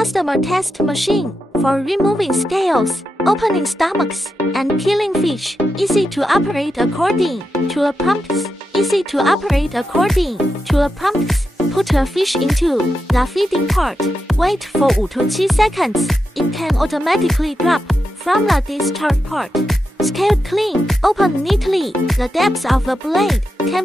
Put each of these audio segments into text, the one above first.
customer test machine for removing scales, opening stomachs, and killing fish. Easy to operate according to a prompts. Easy to operate according to a prompts. Put a fish into the feeding part. Wait for 5 to 7 seconds. It can automatically drop from the discharge part. Scale clean, open neatly. The depth of the blade can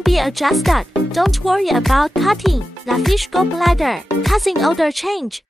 be adjusted. Don't worry about cutting the fish gallbladder. Causing odor change.